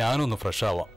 ഞാനൊന്ന് ഫ്രഷ് ആവാം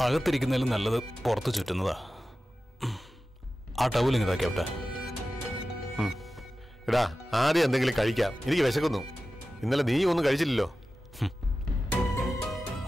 അകത്തിരിക്കുന്നതിലും നല്ലത് പുറത്ത് ചുറ്റുന്നതാ. ആ ടൗൽ ഇങ്ങനെ ക്യാപ്റ്റൻ എടാ ആദ്യം എന്തെങ്കിലും കഴിക്കാം. എനിക്ക് വിശക്കുന്നു. ഇന്നലെ നീ ഒന്നും കഴിച്ചില്ലല്ലോ.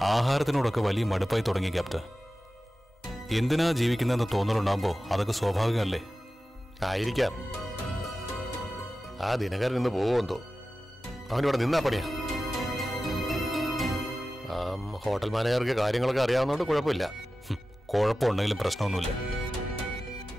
ആഹാരത്തിനോടൊക്കെ വലിയ മടുപ്പായി തുടങ്ങി ക്യാപ്റ്റൻ. എന്തിനാ ജീവിക്കുന്നതെന്ന് തോന്നലുണ്ടാകുമ്പോൾ അതൊക്കെ സ്വാഭാവികമല്ലേ? ആയിരിക്കാം. ആ ദിനകരൻ ഇന്ന് പോകുമെന്തോ അവനിവിടെ നിന്നാ പണിയാ. ഹോട്ടൽ മാനേജർക്ക് കാര്യങ്ങളൊക്കെ അറിയാവുന്നതുകൊണ്ട് കുഴപ്പമില്ല. കുഴപ്പമുണ്ടെങ്കിലും പ്രശ്നമൊന്നുമില്ല.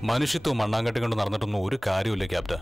മനുഷ്യത്വം മണ്ണാങ്കട്ടി കൊണ്ട് നടന്നിട്ടൊന്നും ഒരു കാര്യമില്ല ക്യാപ്റ്റ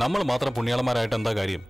നമ്മൾ മാത്രം പുണ്യാളന്മാരായിട്ട് എന്താ കാര്യം?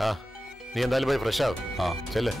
ആ നീ എന്തായാലും പോയി ഫ്രഷ് ആവും. ആ. ചെല്ലേ.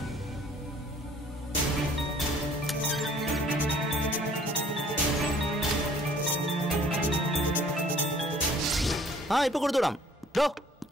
ആ ഇപ്പൊ കൊടുത്തുവിടാം.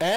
ഏ?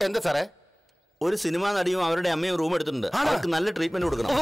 എന്താ സാറേ? ഒരു സിനിമാ നടിയും അവരുടെ അമ്മയും റൂം എടുത്തിട്ടുണ്ട്. അവർക്ക് നല്ല ട്രീറ്റ്മെന്റ് കൊടുക്കണം.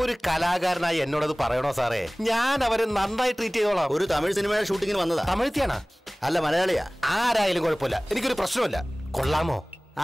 ഒരു കലാകാരനായി എന്നോടത് പറയണോ സാറേ? ഞാൻ അവരെ നന്നായി ട്രീറ്റ് ചെയ്തോളാം. ഒരു തമിഴ് സിനിമയുടെ ഷൂട്ടിങ്ങിന് വന്നതാ. തമിഴ്ത്തിയാണോ? അല്ല മലയാളിയാ. ആരായാലും കുഴപ്പമില്ല. എനിക്കൊരു പ്രശ്നമില്ല കൊള്ളാമോ?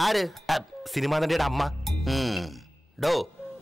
ആര്? സിനിമാ നടിയുടെ അമ്മ. ഡോ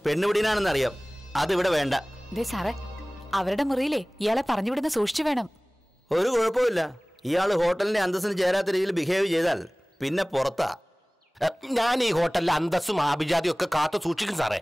പെണ്ണുപിടിനാണെന്ന് അറിയാം അത് ഇവിടെ വേണ്ട. ദേ സാറേ അവരുടെ മുറിയിലെ ഇയാളെ പറഞ്ഞുവിടുന്ന സൂക്ഷിച്ചു വേണം. ഒരു കുഴപ്പമില്ല ഇയാൾ ഹോട്ടലിന്റെ അന്തസ്സിന് ചേരാത്ത രീതിയിൽ ബിഹേവ് ചെയ്താൽ പിന്നെ പുറത്താ. ഞാൻ ഈ ഹോട്ടലിലെ അന്തസ്സും ആഭിജാതിയും ഒക്കെ കാത്തു സൂക്ഷിക്കും സാറേ.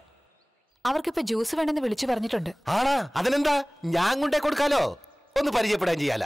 അവർക്കിപ്പോ ജ്യൂസ് വേണമെന്ന് വിളിച്ചു പറഞ്ഞിട്ടുണ്ട്. ആണാ? അതിനെന്താ? ഞാൻ കൊണ്ടേ കൊടുക്കാലോ? ഒന്ന് പരിചയപ്പെടാൻ ചെയ്യാല?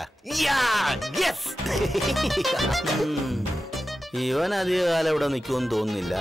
ഇവൻ അധികകാലം ഇവിടെ നിൽക്കുമെന്ന് തോന്നുന്നില്ല.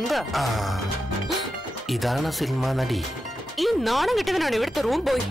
എന്താ? ഇതാണ് സിനിമ നടി. ഈ നാണം കിട്ടവനാണ് ഇവിടുത്തെ റൂം പോയി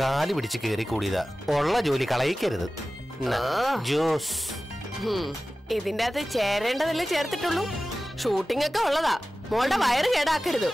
കാൽ പിടിച്ച് കേറി കൂടിയതാ. ഉള്ള ജോലി കളയിക്കരുത്. ജോസ്. ഇതിന്റെ അകത്ത് ചേരേണ്ടതല്ലേ ചേർത്തിട്ടുള്ളൂ? ഷൂട്ടിംഗ് ഒക്കെ ഉള്ളതാ. മോളുടെ വയറ് കേടാക്കരുത്.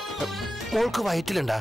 മോൾക്ക് വയറ്റിലുണ്ടാ?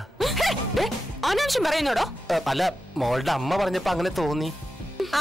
അനാവശ്യം പറയുന്നോടോ? അല്ല മോളുടെ അമ്മ പറഞ്ഞപ്പോ അങ്ങനെ തോന്നി.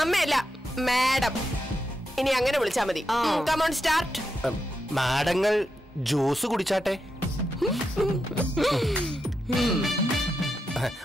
അമ്മയല്ല മാഡം. ഇനി അങ്ങനെ വിളിച്ചാ മതി. കമോൺ സ്റ്റാർട്ട് മാഡങ്ങൾ ജ്യൂസ് കുടിച്ചാട്ടെ?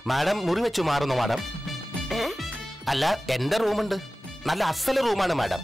മാഡം മുറി വെച്ചു മാറുന്നു മാഡം. അല്ല എന്റെ റൂമുണ്ട്. നല്ല അസല റൂമാണ് മാഡം.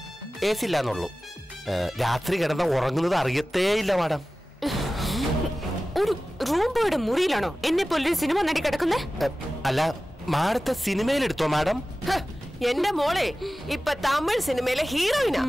എ സി ഇല്ലാന്നുള്ളൂ രാത്രി കിടന്ന ഉറങ്ങുന്നത് അറിയത്തേ ഇല്ല മാഡം. ഒരു റൂം ബോയുടെ മുറിയിലാണോ? എന്നെ പോലൊരു സിനിമ നടി കിടക്കുന്നേ? അല്ല മാഡത്തെ സിനിമയിലെടുത്തോ മാഡം? എന്റെ മോളെ ഇപ്പൊ തമിഴ് സിനിമയിലെ ഹീറോയിനാ.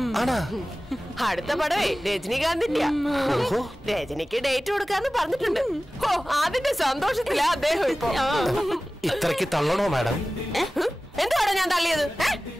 അടുത്ത പടവേ രജനികാന്തിന്റെ രജനിക്ക് ഡേറ്റ് കൊടുക്കാന്ന് പറഞ്ഞിട്ടുണ്ട്. ഓ അതിന്റെ സന്തോഷത്തിലാ അദ്ദേഹം ഇപ്പൊ. ഇത്രക്ക് തള്ളണോ മാഡം? എന്തുവാടാ ഞാൻ തള്ളിയത്?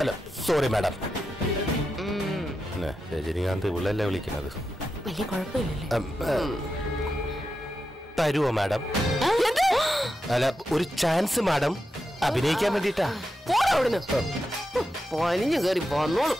അല്ല സോറി മാഡം. രജനീകാന്ത് ഉള്ളല്ലേ വിളിക്കുന്നത്? വലിയ തരുവോ മാഡം? എന്ത്? അല്ല ഒരു ചാൻസ് മാഡം അഭിനയിക്കാൻ വേണ്ടിട്ടാ അവിടുന്ന്. വലിഞ്ഞു കയറി വന്നോളും.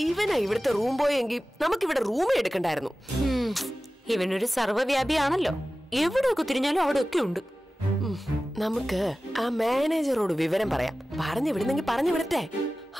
ഇവനാ ഇവിടുത്തെ റൂം പോയെങ്കിൽ നമുക്കിവിടെ റൂം എടുക്കണ്ടായിരുന്നു. ഇവനൊരു സർവവ്യാപിയാണല്ലോ എവിടെയൊക്കെ തിരിഞ്ഞാലും അവിടെ ഒക്കെ ഉണ്ട് നമുക്ക് ആ മാനേജറോട് വിവരം പറയാം. പറഞ്ഞു വിടുന്നെങ്കിൽ പറഞ്ഞു വിടട്ടെ.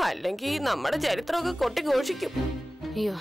അല്ലെങ്കിൽ നമ്മുടെ ചരിത്രമൊക്കെ കൊട്ടി ഘോഷിക്കും. അയ്യോ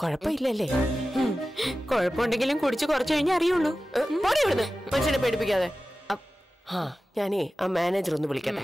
കുഴപ്പമില്ലല്ലേ? കുഴപ്പമുണ്ടെങ്കിലും കുടിച്ച് കുറച്ച് കഴിഞ്ഞാൽ അറിയുള്ളൂ. പോടി ഇവിടുന്ന്. മനുഷ്യനെ പേടിപ്പിക്കാതെ. ആ ഞാനേ ആ മാനേജർ ഒന്ന് വിളിക്കട്ടെ.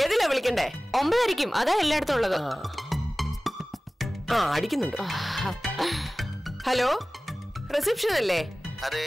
ഏതിലാ വിളിക്കണ്ടേ? ഒമ്പതായിരിക്കും അതാ എല്ലായിടത്തും ഉള്ളത്. ആ. അടിക്കുന്നുണ്ട്. ഹലോ? റിസപ്ഷൻ അല്ലേ? അതെ.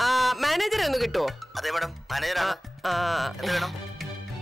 ആ മാനേജറെ ഒന്ന് കിട്ടുമോ അതെ മാഡം ആ, മാനേജറാണ് ആ എന്ത് വേണം?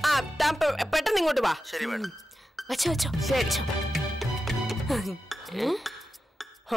ആ പെട്ടെന്ന് ഇങ്ങോട്ട് വാ. ശരി മാഡം വച്ചോ വച്ചോ ശരി.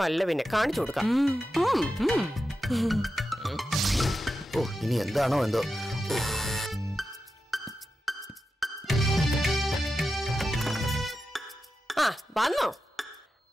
അല്ല പിന്നെ കാണിച്ചു കൊടുക്കാം. ഓ ഇനി എന്താണോ എന്തോ? ആ വന്നോ.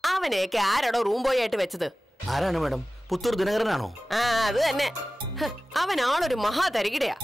അവനെയൊക്കെ ആരാടോ റൂം ബോയ് ആയിട്ട് വെച്ചത്. ആരാണ് മാഡം? പുത്തൂർ ദിനകരനാണോ? ആ അത് തന്നെ. അവനാളൊരു മഹാതരികിടയാ.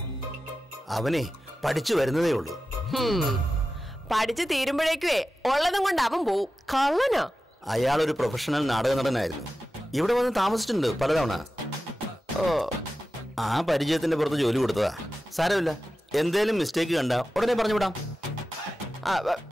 അവനെ പഠിച്ചു വരുന്നതേ ഉള്ളൂ. പഠിച്ച് തീരുമ്പോഴേക്കുവേ ഉള്ളതും കൊണ്ട് അവൻ പോവും. അയാൾ ഒരു പ്രൊഫഷണൽ നാടക നടനായിരുന്നു. ഇവിടെ വന്ന് താമസിച്ചിട്ടുണ്ട് പലതവണ. ഓ. ആ പരിചയത്തിന്റെ പുറത്ത് ജോലി കൊടുത്തതാ. സാരമില്ല. എന്തേലും മിസ്റ്റേക്ക് കണ്ട ഉടനെ പറഞ്ഞു വിടാം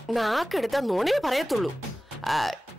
നാക്കെടുത്ത നുണയെ പറയത്തുള്ളൂ.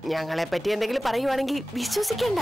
ഞങ്ങളെ പറ്റി എന്തെങ്കിലും പറയുവാണെങ്കിൽ വിശ്വസിക്കണ്ട.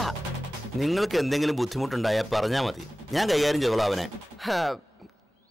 നിങ്ങൾക്ക് എന്തെങ്കിലും ബുദ്ധിമുട്ടുണ്ടായാൽ പറഞ്ഞാ മതി. ഞാൻ കൈകാര്യം ചെയ്തോളാം അവനെ.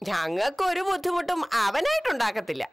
ഞങ്ങൾക്കൊരു ബുദ്ധിമുട്ടും അവനായിട്ടുണ്ടാക്കത്തില്ല.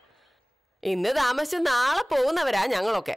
ഇന്ന് താമസിച്ച് നാളെ പോകുന്നവരാ ഞങ്ങളൊക്കെ.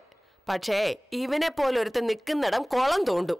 പക്ഷേ ഇവനെ പോലെ ഒരുത്ത് നിൽക്കുന്നിടം കുളം തോണ്ടും.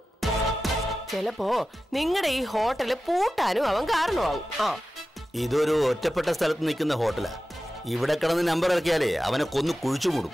ചിലപ്പോ നിങ്ങളുടെ ഈ ഹോട്ടൽ പൂട്ടാനും അവൻ കാരണമാകും. ആ. ഇതൊരു ഒറ്റപ്പെട്ട സ്ഥലത്ത് നിൽക്കുന്ന ഹോട്ടലാ. ഇവിടെ കിടന്ന് നമ്പർ ഇറക്കിയാലേ അവനെ കൊന്നു കുഴിച്ചു മൂടും.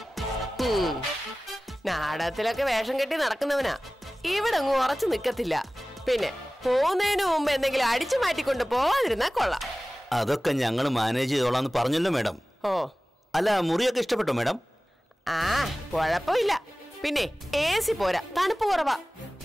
നാടകത്തിലൊക്കെ വേഷം കെട്ടി നടക്കുന്നവനാ. ഇവിടെ അങ്ങ് ഉറച്ചു നിക്കത്തില്ല. പിന്നെ പോകുന്നതിന് മുമ്പ് എന്തെങ്കിലും അടിച്ചു മാറ്റിക്കൊണ്ട് പോവാതിരുന്നാ കൊള്ളാം. അതൊക്കെ ഞങ്ങൾ മാനേജ് ചെയ്തോളാന്ന് പറഞ്ഞല്ലോ മാഡം. ഓ. അല്ല മുറിയൊക്കെ ഇഷ്ടപ്പെട്ടോ മാഡം? ആ കുഴപ്പമില്ല. പിന്നെ എ സി പോരാ തണുപ്പ് കുറവാ.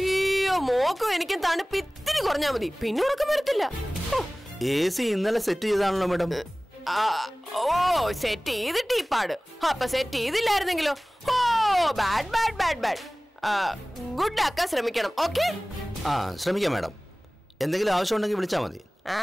അയ്യോ മോക്കും എനിക്കും തണുപ്പ് ഇത്തിരി കുറഞ്ഞാ മതി. പിന്നെ ഉറക്കം വരത്തില്ല. എ സി ഇന്നലെ സെറ്റ് ചെയ്താണല്ലോ മാഡം. ഓ സെറ്റ് ചെയ്തിട്ട് ഈ പാട്. അപ്പൊ സെറ്റ് ചെയ്തില്ലായിരുന്നെങ്കിലോ? ഓ bad bad bad bad good ആക്കാൻ ശ്രമിക്കണം ഓക്കെ ആ ശ്രമിക്കാം മാഡം. എന്തെങ്കിലും ആവശ്യമുണ്ടെങ്കിൽ വിളിച്ചാൽ മതി. ആ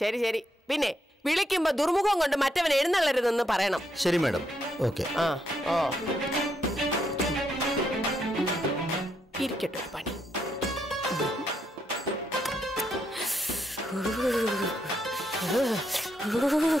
ശരി ശരി. പിന്നെ വിളിക്കുമ്പോ ദുർമുഖം കൊണ്ട് മറ്റവൻ എഴുന്നള്ളരുതെന്ന് പറയണം. ശരി മാഡം. ഓക്കെ. ആ ഓ. ഇരിക്കട്ടെ ഒരു പണി.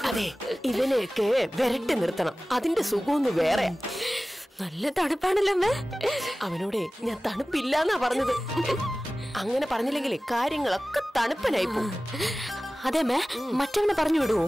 അതെ ഇവനെയൊക്കെ വിരട്ടി നിർത്തണം. അതിന്റെ സുഖമൊന്ന് വേറെ. നല്ല തണുപ്പാണല്ലോ അവനോടെ ഞാൻ തണുപ്പില്ലാന്നാ പറഞ്ഞത്. അങ്ങനെ പറഞ്ഞില്ലെങ്കിൽ കാര്യങ്ങളൊക്കെ തണുപ്പനായി പോകും അതെ അമ്മേ മറ്റവനെ പറഞ്ഞു വിടുവോ?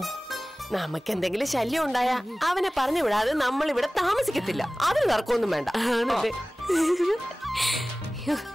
നമുക്ക് എന്തെങ്കിലും ശല്യം ഉണ്ടായ അവനെ പറഞ്ഞു വിടാതെ നമ്മൾ ഇവിടെ താമസിക്കത്തില്ല. അതിന് തർക്കമൊന്നും വേണ്ട.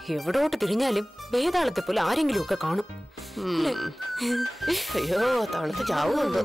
എവിടോട്ട് തിരിഞ്ഞാലും വേതാളത്തെ പോലെ ആരെങ്കിലും ഒക്കെ കാണും അയ്യോ തണുത്ത് ചാവുന്നുണ്ടോ.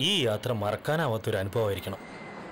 ഈ യാത്ര മറക്കാനാവാത്തൊരു അനുഭവമായിരിക്കണം.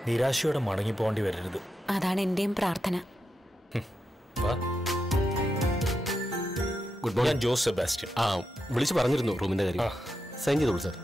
നിരാശയോടെ മടങ്ങി പോകേണ്ടി വരരുത്. അതാണ് എന്റെയും പ്രാർത്ഥന. വാ. ഗുഡ് ഞാൻ മോർണിംഗ് ജോസ് സെബാസ്റ്റ്യൻ. ആ വിളിച്ചു പറഞ്ഞിരുന്നു റൂമിന്റെ കാര്യം. സൈൻ ചെയ്തോളൂ സാർ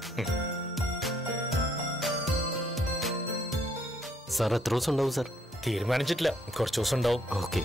സാർ എത്ര ദിവസം ഉണ്ടാവും സാർ തീരുമാനിച്ചിട്ടില്ല. കുറച്ച് ദിവസം ഉണ്ടാവും. ഓക്കെ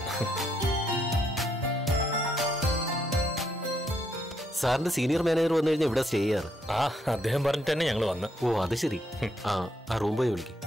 സാറിന്റെ സീനിയർ മാനേജർ വന്നു കഴിഞ്ഞാൽ ഇവിടെ സ്റ്റേ ചെയ്യാറ്. ആ അദ്ദേഹം പറഞ്ഞിട്ട് തന്നെ ഞങ്ങൾ വന്ന്. ഓ അത് ശരി. ആ ആ റൂം പോയി വിളിക്കും.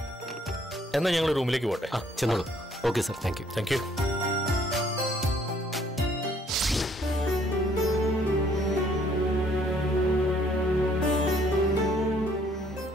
എന്നാൽ ഞങ്ങൾ റൂമിലേക്ക് പോട്ടെ. ആ ചെന്നോളൂ. Okay sir. Thank you thank you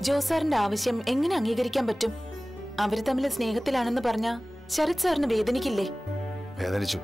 ജോസാറിന്റെ ആവശ്യം എങ്ങനെ അംഗീകരിക്കാൻ പറ്റും? അവർ തമ്മിൽ സ്നേഹത്തിലാണെന്ന് പറഞ്ഞ ശരത് സാറിന് വേദനിക്കില്ലേ? വേദനിച്ചു.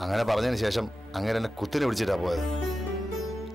അങ്ങനെ പറഞ്ഞതിന് ശേഷം അങ്ങനെ എന്നെ കുത്തിനെ പിടിച്ചിട്ടാ പോയത്.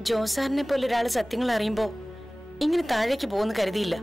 ജോസാറിനെ പോലെ ഒരാൾ സത്യങ്ങൾ അറിയുമ്പോ ഇങ്ങനെ താഴേക്ക് പോകുന്ന കരുതിയില്ല.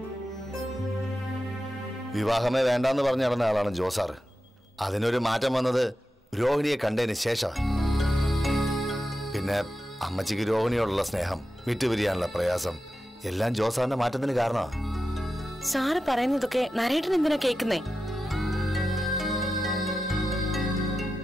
വിവാഹമേ വേണ്ടാന്ന് പറഞ്ഞ നടന്ന ആളാണ് ജോസാർ അതിനൊരു മാറ്റം വന്നത് രോഹിണിയെ കണ്ടതിന് ശേഷം പിന്നെ അമ്മച്ചിക്ക് രോഹിണിയോടുള്ള സ്നേഹം വിട്ടുപിരിയാനുള്ള പ്രയാസം എല്ലാം ജോസാറിന്റെ മാറ്റത്തിന് കാരണമാണ് സാറ് പറയുന്നതൊക്കെ നരേട്ടൻ എന്തിനാ കേൾക്കുന്നേ?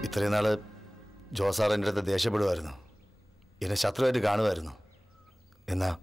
ഇത്രയും നാൾ ജോസാർ എന്റെ അടുത്ത് ദേഷ്യപ്പെടുമായിരുന്നു എന്നെ ശത്രുവായിട്ട് കാണുമായിരുന്നു. എന്നാ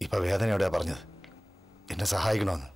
ഇപ്പൊ വേദനയോടെയാ പറഞ്ഞത്? എന്നെ സഹായിക്കണമെന്ന്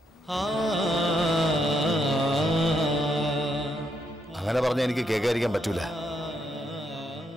അങ്ങനെ പറഞ്ഞ എനിക്ക് കേൾക്കാതിരിക്കാൻ പറ്റൂല.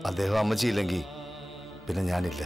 അദ്ദേഹം അമ്മച്ചിയില്ലെങ്കിൽ പിന്നെ ഞാനില്ല.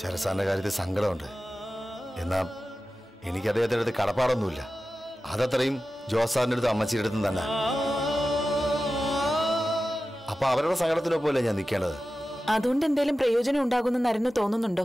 ശരസാന്റെ കാര്യത്തിൽ സങ്കടമുണ്ട്. എന്നാ എനിക്ക് അദ്ദേഹത്തിന്റെ അടുത്ത് കടപ്പാടൊന്നുമില്ല. അതത്രയും ജോസാറിന്റെ അടുത്തും അമ്മച്ചിയുടെ അടുത്തും തന്നെ. അപ്പൊ അവരുടെ സങ്കടത്തിനൊപ്പമല്ലേ ഞാൻ നിൽക്കേണ്ടത്. അതുകൊണ്ട് എന്തെങ്കിലും പ്രയോജനം ഉണ്ടാകുന്ന നരന് തോന്നുന്നുണ്ടോ?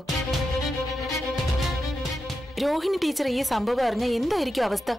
രോഹിണി ടീച്ചർ ഈ സംഭവം അറിഞ്ഞ എന്തായിരിക്കും അവസ്ഥ?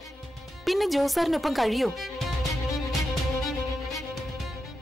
പിന്നെ ജോസാറിനൊപ്പം കഴിയോ?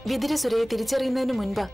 വിതിരസുരയെ തിരിച്ചറിയുന്നതിന് മുൻപ്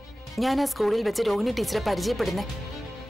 ഞാൻ ആ സ്കൂളിൽ വെച്ച് രോഹിണി ടീച്ചറെ പരിചയപ്പെടുന്നേ.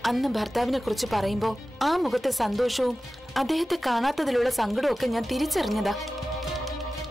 അന്ന് ഭർത്താവിനെ കുറിച്ച് പറയുമ്പോ ആ മുഖത്തെ സന്തോഷവും അദ്ദേഹത്തെ കാണാത്തതിലുള്ള സങ്കടവും ഒക്കെ ഞാൻ തിരിച്ചറിഞ്ഞതാ.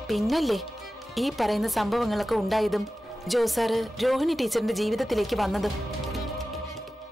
പിന്നല്ലേ ഈ പറയുന്ന സംഭവങ്ങളൊക്കെ ഉണ്ടായതും ജോസാറ് രോഹിണി ടീച്ചറിന്റെ ജീവിതത്തിലേക്ക് വന്നതും.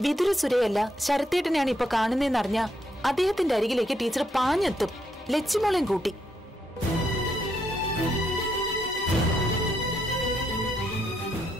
വിതുര സുരയല്ല ശരത്തേട്ടനെയാണ് ഇപ്പൊ കാണുന്നതെന്നറിഞ്ഞ അദ്ദേഹത്തിന്റെ അരികിലേക്ക് ടീച്ചർ പാഞ്ഞെത്തും. ലച്ചിമോളെയും കൂട്ടി.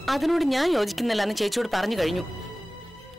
അതിനോട് ഞാൻ യോജിക്കുന്നില്ല എന്ന് ചേച്ചിയോട് പറഞ്ഞു കഴിഞ്ഞു.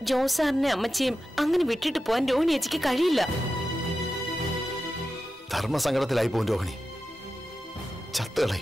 ജോസാറിനെ അമ്മച്ചിയും അങ്ങനെ വിട്ടിട്ട് പോവാൻ രോഹിണി ചേച്ചിക്ക് കഴിയില്ല. ധർമ്മസങ്കടത്തിലായി പോകും രോഹിണി. ചത്തുകളെ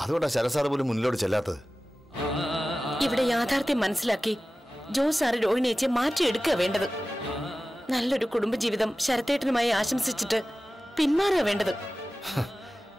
അതുകൊണ്ടാ ശരസാറ് പോലും മുന്നിലോട്ട് ചെല്ലാത്തത്. ഇവിടെ യാഥാർത്ഥ്യം മനസ്സിലാക്കി ജോസ് സാറ് രോഹിണിയച്ചെ മാറ്റിയെടുക്കുക വേണ്ടത്. നല്ലൊരു കുടുംബജീവിതം ശരത്തേട്ടനുമായി ആശംസിച്ചിട്ട് പിന്മാറുക വേണ്ടത്.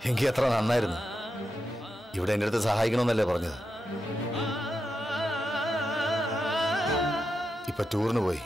എനിക്ക് എത്ര നന്നായിരുന്നു. ഇവിടെ എന്റെ അടുത്ത് സഹായിക്കണമെന്നല്ലേ പറഞ്ഞത്. ഇപ്പൊ ടൂറിന് പോയി.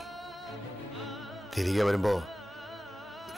തിരികെ വരുമ്പോ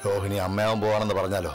രോഹിണി അമ്മയാവും പോവാണെന്ന് പറഞ്ഞാലോ?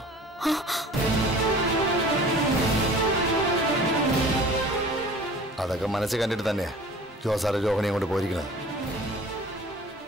അതൊക്കെ മനസ്സിൽ കണ്ടിട്ട് തന്നെയാ. ജോസാറ് രോഹിണിയെ കൊണ്ട് പോയിരിക്കുന്നത്.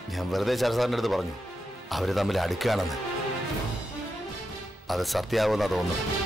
ഞാൻ വെറുതെ ചരസാറിന്റെ അടുത്ത് പറഞ്ഞു അവർ തമ്മിൽ അടുക്കുകയാണെന്ന്. അത് സത്യാവുന്ന തോന്നുന്നു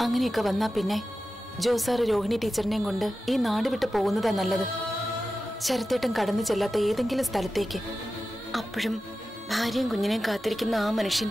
അങ്ങനെയൊക്കെ വന്നാ പിന്നെ ജോസാറ് രോഹിണി ടീച്ചറിനെയും കൊണ്ട് ഈ നാട് വിട്ട് പോകുന്നതാ നല്ലത്. ശരത്തേട്ടൻ കടന്നു ചെല്ലാത്ത ഏതെങ്കിലും സ്ഥലത്തേക്ക്. അപ്പോഴും ഭാര്യയും കുഞ്ഞിനെയും കാത്തിരിക്കുന്ന ആ മനുഷ്യൻ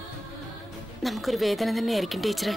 നമുക്കൊരു വേദന തന്നെയായിരിക്കും ടീച്ചറെ.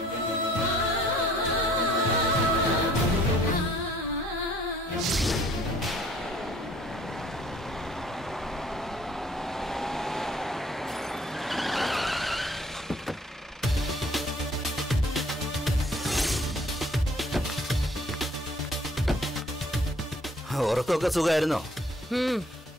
ഉറക്കമൊക്കെ സുഖമായിരുന്നോ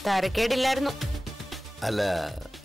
തരക്കേടില്ലായിരുന്നു. അല്ല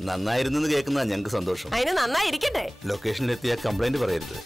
നന്നായിരുന്നു എന്ന് കേൾക്കുന്ന ഞങ്ങൾക്ക് സന്തോഷം. അതിന് നന്നായിരിക്കട്ടെ. ലൊക്കേഷനിലെത്തിയ കംപ്ലൈന്റ് പറയരുത്.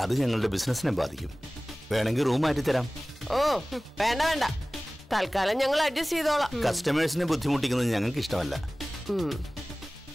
അത് ഞങ്ങളുടെ ബിസിനസിനെ ബാധിക്കും. വേണമെങ്കിൽ റൂം മാറ്റി തരാം. ഓ വേണ്ട വേണ്ട. തൽക്കാലം ഞങ്ങൾ അഡ്ജസ്റ്റ് ചെയ്തോളാം. കസ്റ്റമേഴ്സിനെ ബുദ്ധിമുട്ടിക്കുന്നത് ഞങ്ങൾക്ക് ഇഷ്ടമല്ല.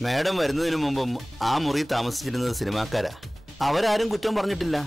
മാഡം വരുന്നതിന് മുമ്പും ആ മുറി താമസിച്ചിരുന്നത് സിനിമാക്കാരാ. അവരാരും കുറ്റം പറഞ്ഞിട്ടില്ല.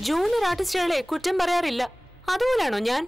ജൂനിയർ ആർട്ടിസ്റ്റുകളെ കുറ്റം പറയാറില്ല. അതുപോലാണോ ഞാൻ?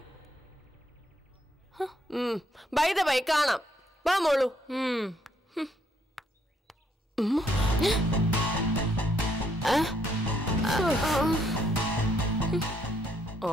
ബൈ ദ ബൈ കാണാം. വാ മോളു.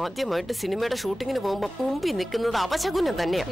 ആദ്യമായിട്ട് സിനിമയുടെ ഷൂട്ടിങ്ങിന് പോകുമ്പോ മുമ്പിൽ നിൽക്കുന്നത് അവശകുനം തന്നെയാ.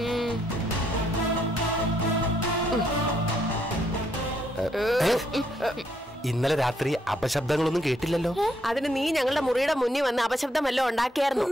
ഇന്നലെ രാത്രി അപശബ്ദങ്ങളൊന്നും കേട്ടില്ലല്ലോ? അതിന് നീ ഞങ്ങളുടെ മുറിയുടെ മുന്നിൽ വന്ന് അപശബ്ദമല്ലോ ഉണ്ടാക്കിയായിരുന്നു?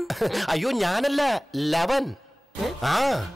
അയ്യോ ഞാനല്ല ലവൻ. ആ.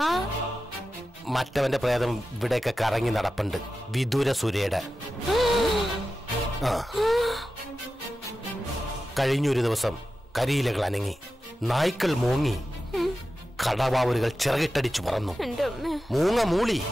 ആ. മറ്റവന്റെ പ്രേതം ഇവിടെയൊക്കെ കറങ്ങി നടപ്പുണ്ട്. വിദൂര സുരയുടെ ആ. കഴിഞ്ഞൊരു ദിവസം കരിയിലകൾ അനങ്ങി. നായ്ക്കൾ മൂങ്ങി. കടവാവലുകൾ ചിറകിട്ടടിച്ചു പറന്നു. മൂങ്ങ മൂളി.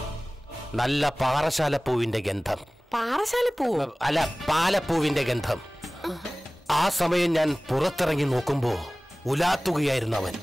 നല്ല പാറശാലപ്പൂവിന്റെ ഗന്ധം. പാറശാല പോവോ അല്ല പാലപ്പൂവിന്റെ ഗന്ധം. ആ സമയം ഞാൻ പുറത്തിറങ്ങി നോക്കുമ്പോ ഉലാത്തുകയായിരുന്നു അവൻ.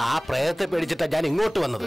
ആ പ്രേതത്തെ പേടിച്ചിട്ടാ ഞാൻ ഇങ്ങോട്ട് വന്നത്.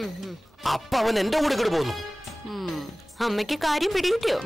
അപ്പൊ അവൻ എന്റെ കൂടെ കൂടെ പോന്നു. അമ്മയ്ക്ക് കാര്യം പിടികിട്ടിയോ?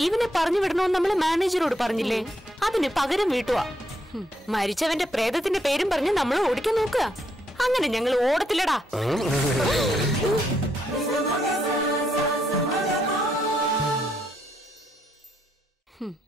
ഇവനെ പറഞ്ഞു വിടണോന്ന് നമ്മൾ മാനേജറോട് പറഞ്ഞില്ലേ? അതിന് പകരം വീട്ടുവാ. മരിച്ചവന്റെ പ്രേതത്തിന്റെ പേരും പറഞ്ഞ് നമ്മൾ ഓടിക്കാൻ നോക്കുക. അങ്ങനെ ഞങ്ങൾ ഓടത്തില്ലടാ.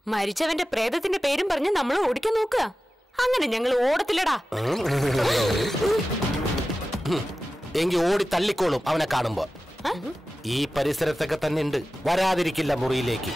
മരിച്ചവന്റെ പ്രേതത്തിന്റെ പേരും പറഞ്ഞ് നമ്മൾ ഓടിക്കാൻ നോക്കുക. അങ്ങനെ ഞങ്ങൾ ഓടത്തില്ലടാ. എങ്കി ഓടി തള്ളിക്കോളും അവനെ കാണുമ്പോ. ഈ പരിസരത്തൊക്കെ തന്നെ ഉണ്ട് വരാതിരിക്കില്ല മുറിയിലേക്ക്.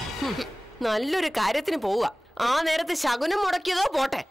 നല്ലൊരു കാര്യത്തിന് പോവുക. ആ നേരത്ത് ശകുനം മുടക്കിയതോ പോട്ടെ.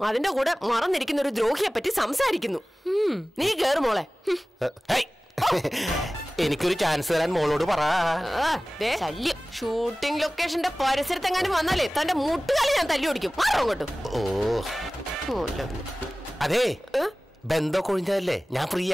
അതിന്റെ കൂടെ മറന്നിരിക്കുന്ന ഒരു ദ്രോഹിയെ പറ്റി സംസാരിക്കുന്നു. നീ കേറു മോളെ. എനിക്കൊരു ചാൻസ് തരാൻ മോളോട് പറ. ദേ, ഷൂട്ടിംഗ് ലൊക്കേഷന്റെ പരിസരത്തെങ്ങാനും വന്നാലേ തന്റെ മുട്ടുകാലി ഞാൻ തല്ലി ഓടിക്കും മാറോ അങ്ങോട്ട്. ഓ. ഓല. അതെ. ബന്ധം കൊഴിഞ്ഞതല്ലേ ഞാൻ പ്രിയ.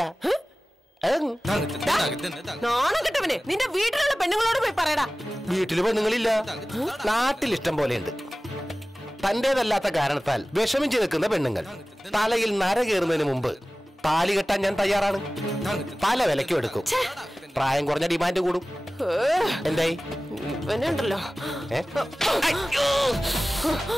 നാണം കിട്ടവനെ നിന്റെ വീട്ടിലുള്ള പെണ്ണുങ്ങളോട് പോയി പറയടാ. വീട്ടിൽ പെണ്ണുങ്ങളില്ല. നാട്ടിൽ ഇഷ്ടം പോലെയുണ്ട്. തന്റേതല്ലാത്ത കാരണത്താൽ വിഷമിച്ച് നിൽക്കുന്ന പെണ്ണുങ്ങൾ. തലയിൽ നര കയറുന്നതിന് മുമ്പ് താലി കെട്ടാൻ ഞാൻ തയ്യാറാണ്. പല വിലക്കും എടുക്കും. പ്രായം കുറഞ്ഞ ഡിമാൻഡ് കൂടും. എന്തായി? ഇവനുണ്ടല്ലോ.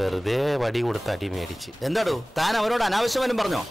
വെറുതെ വടി കൊടുത്ത് അടി മേടിച്ച്. എന്താടോ? താൻ അവരോട് അനാവശ്യമാനും പറഞ്ഞോ?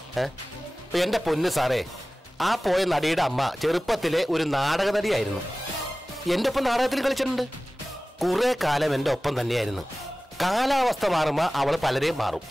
എന്റെ പൊന്ന് സാറേ ആ പോയ നടിയുടെ അമ്മ ചെറുപ്പത്തിലെ ഒരു നാടക നടിയായിരുന്നു. എന്റെ ഒപ്പം നാടകത്തിൽ കളിച്ചിട്ടുണ്ട്. കുറെ കാലം എന്റെ ഒപ്പം തന്നെയായിരുന്നു. കാലാവസ്ഥ മാറുമ്പോ അവൾ പലരെയും മാറും.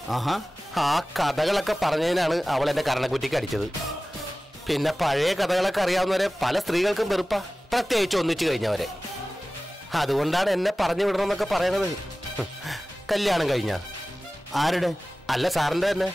ആ കഥകളൊക്കെ പറഞ്ഞതിനാണ് അവൾ എന്റെ കരണക്കുറ്റിക്ക് അടിച്ചത്. പിന്നെ പഴയ കഥകളൊക്കെ അറിയാവുന്നവരെ പല സ്ത്രീകൾക്കും വെറുപ്പ. പ്രത്യേകിച്ച് ഒന്നിച്ചു കഴിഞ്ഞവരെ. അതുകൊണ്ടാണ് എന്നെ പറഞ്ഞു വിടണമെന്നൊക്കെ പറയണത്. കല്യാണം കഴിഞ്ഞ. ആരുടെ? അല്ല സാറിന്റെ തന്നെ.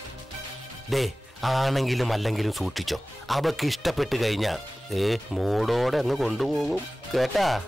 ദേ ആണെങ്കിലും അല്ലെങ്കിലും സൂക്ഷിച്ചോ. അവക്ക് ഇഷ്ടപ്പെട്ട് കഴിഞ്ഞാ. ഏ മൂടോടെ അങ്ങ് കൊണ്ടുപോകും. കേട്ടാ.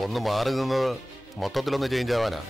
ഒന്ന് മാറി നിന്നത് മൊത്തത്തിലൊന്ന് ചേഞ്ച് ആവാനാ.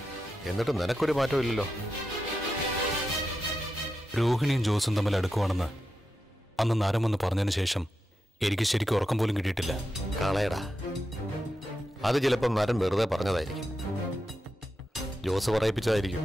എന്നിട്ട് നിനക്കൊരു മാറ്റം ഇല്ലല്ലോ. രോഹിണിയും ജോസും തമ്മിൽ അടുക്കുവാണെന്ന് അന്ന് നരമെന്ന് പറഞ്ഞതിന് ശേഷം എനിക്ക് ശരിക്കും ഉറക്കം പോലും കിട്ടിയിട്ടില്ല. കാണയടാ അത് ചിലപ്പം നരൻ വെറുതെ പറഞ്ഞതായിരിക്കും. ജോസ് പറയിപ്പിച്ചതായിരിക്കും.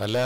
അല്ല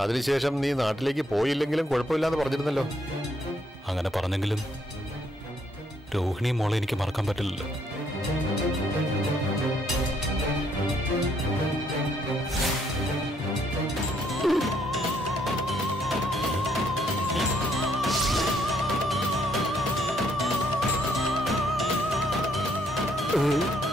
അതിനുശേഷം നീ നാട്ടിലേക്ക് പോയില്ലെങ്കിലും കുഴപ്പമില്ലാന്ന് പറഞ്ഞിരുന്നല്ലോ. അങ്ങനെ പറഞ്ഞെങ്കിലും രോഹിണിയും മോളെ എനിക്ക് മറക്കാൻ പറ്റില്ലല്ലോ.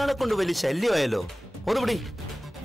ഇയാളെ കൊണ്ട് വലിയ ശല്യമായല്ലോ. ഒന്നുപിടി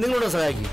നിങ്ങളോട് സഹായിക്കും.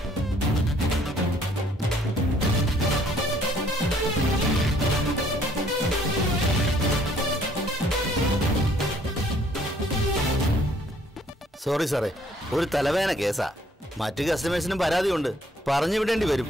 സോറി സാറേ ഒരു തലവേന കേസാ. മറ്റു കസ്റ്റമേഴ്സിനും പരാതിയുണ്ട്. പറഞ്ഞു വിടേണ്ടി വരും.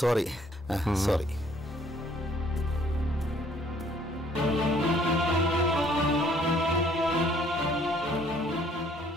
സോറി സോറി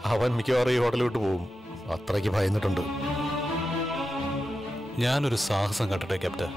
അവൻ മിക്കവാറും ഈ ഹോട്ടലിൽ വിട്ടു പോകും. അത്രയ്ക്ക് ഭയന്നിട്ടുണ്ട്. ഞാനൊരു സാഹസം കണ്ടട്ടെ ക്യാപ്റ്റൻ.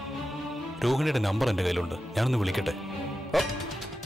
രോഹിണിയുടെ നമ്പർ എന്റെ കയ്യിലുണ്ട്. ഞാനൊന്ന് വിളിക്കട്ടെ?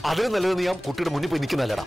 അതിന് നല്ലത് നീ ആ കുട്ടിയുടെ മുന്നിൽ പോയി നിൽക്കുന്നല്ലടാ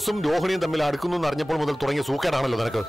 ജോസും രോഹിണിയും തമ്മിൽ അടുക്കുന്നു അറിഞ്ഞപ്പോൾ മുതൽ തുടങ്ങിയ സൂക്കേടാണല്ലോ നിനക്ക്.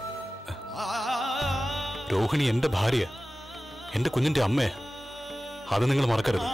രോഹിണി എന്റെ ഭാര്യ. എന്റെ കുഞ്ഞിന്റെ അമ്മേ അത് നിങ്ങൾ മറക്കരുത്.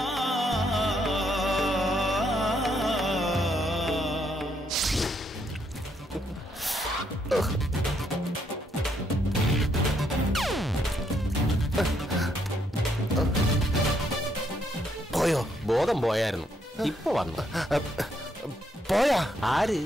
പോയോ? ബോധം പോയായിരുന്നു. ഇപ്പൊ വന്നു. പോയാ? ആര്?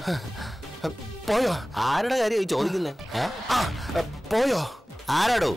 പോയോ? ആരുടെ കാര്യം ചോദിക്കുന്നേ? പോയോ? ആരാടോ?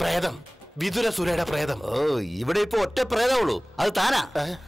പ്രേതം. വിതുര സുരയുടെ പ്രേതം. ഓ ഇവിടെ ഇപ്പൊ ഒറ്റ പ്രേതമുള്ളൂ അത് താനാ.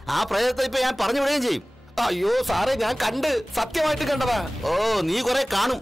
ആ പ്രേതത്തെ ഇപ്പൊ ഞാൻ പറഞ്ഞു വിടുകയും ചെയ്യും. അയ്യോ സാറേ ഞാൻ കണ്ട് സത്യമായിട്ട് കണ്ടതാ. ഓ നീ കുറെ കാണും.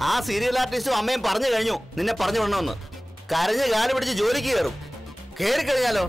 ആ സീരിയൽ ആർട്ടിസ്റ്റും അമ്മയും പറഞ്ഞു കഴിഞ്ഞു. നിന്നെ പറഞ്ഞു വിടണമെന്ന്. കരഞ്ഞ് കാൽ പിടിച്ച് ജോലിക്ക് കയറും. കയറി കഴിഞ്ഞാലോ?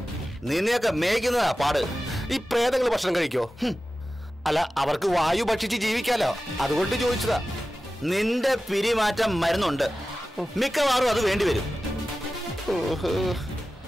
നിന്നെയൊക്കെ മേയ്ക്കുന്നതാ പാട്. ഈ പ്രേതങ്ങൾ ഭക്ഷണം കഴിക്കോ? അല്ല അവർക്ക് വായു ഭക്ഷിച്ച് ജീവിക്കാലോ? അതുകൊണ്ട് ചോദിച്ചതാ. നിന്റെ പിരിമാറ്റം മരുന്നുണ്ട്. മിക്കവാറും അത് വേണ്ടിവരും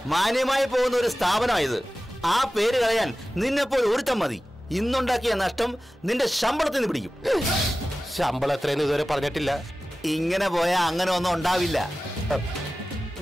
മാന്യമായി പോകുന്ന ഒരു സ്ഥാപനമായത്. ആ പേര് കളയാൻ നിന്നെപ്പോൾ ഒരുത്തം മതി. ഇന്നുണ്ടാക്കിയ നഷ്ടം നിന്റെ ശമ്പളത്തിൽ നിന്ന് പിടിക്കും. ശമ്പളം എത്രയെന്ന് ഇതുവരെ പറഞ്ഞിട്ടില്ല. ഇങ്ങനെ പോയാൽ അങ്ങനെ ഒന്നും ഉണ്ടാവില്ല.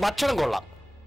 ഭക്ഷണം കൊള്ളാം.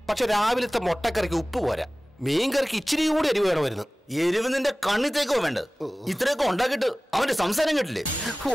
പക്ഷെ രാവിലത്തെ മുട്ടക്കറിക്ക് ഉപ്പ് പോരാ. മീൻകറിക്ക് ഇച്ചിരി കൂടി അരിവ് വേണമായിരുന്നു എരിവ് നിന്റെ കണ്ണിത്തേക്കോ വേണ്ടത്. ഇത്രയൊക്കെ ഉണ്ടാക്കിട്ട് അവന്റെ സംസാരം കേട്ടില്ലേ? ഓ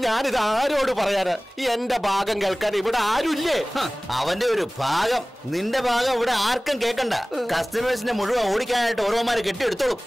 ഞാനിത് ആരോട് പറയാനാ? എന്റെ ഭാഗം കേൾക്കാൻ ഇവിടെ ആരുമില്ലേ? അവന്റെ ഒരു ഭാഗം. നിന്റെ ഭാഗം ഇവിടെ ആർക്കും കേക്കണ്ട കസ്റ്റമേഴ്സിന്റെ മുഴുവൻ ഓടിക്കാനായിട്ട് ഓരോമാരെ കെട്ടിയെടുത്തോളും.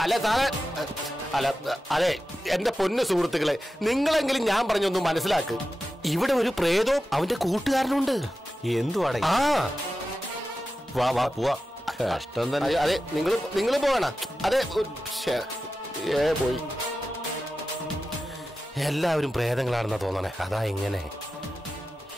അല്ല സാറേ അല്ല അതെ എന്റെ പൊന്നു സുഹൃത്തുക്കളെ നിങ്ങളെങ്കിലും ഞാൻ പറഞ്ഞൊന്ന് മനസ്സിലാക്ക്. ഇവിടെ ഒരു പ്രേതവും അവന്റെ കൂട്ടുകാരനുണ്ട്. എന്തുവാടേ? ആ. വാ വാ പോവാ. കഷ്ടം തന്നെ. അതെ നിങ്ങൾ നിങ്ങൾ പോകണം അതെ ഏ പോയി. എല്ലാവരും പ്രേതങ്ങളാണെന്നാ തോന്നണേ. അതാ ഇങ്ങനെ.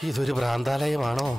ഇതൊരു ഭ്രാന്താലയമാണോ?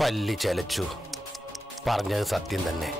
പല്ലി ചലച്ചു. പറഞ്ഞത് സത്യം തന്നെ.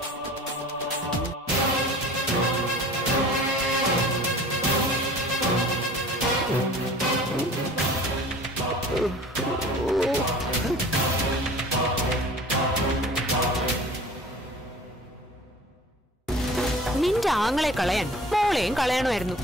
ആങ്ങളെ കളയാൻ മോളെയും കളയണമായിരുന്നു.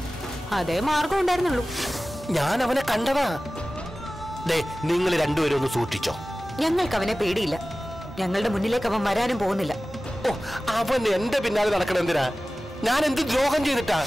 അതേ മാർഗം ഉണ്ടായിരുന്നുള്ളൂ. ഞാൻ അവനെ കണ്ടതാ. ദേ നിങ്ങൾ രണ്ടുപേരും ഒന്ന് സൂക്ഷിച്ചോ. ഞങ്ങൾക്ക് അവനെ പേടിയില്ല. ഞങ്ങളുടെ മുന്നിലേക്ക് അവൻ വരാനും പോകുന്നില്ല. ഓ അവൻ എന്റെ പിന്നാലെ നടക്കണെന്തിനാ ഞാൻ എന്ത് ദ്രോഹം ചെയ്തിട്ടാ?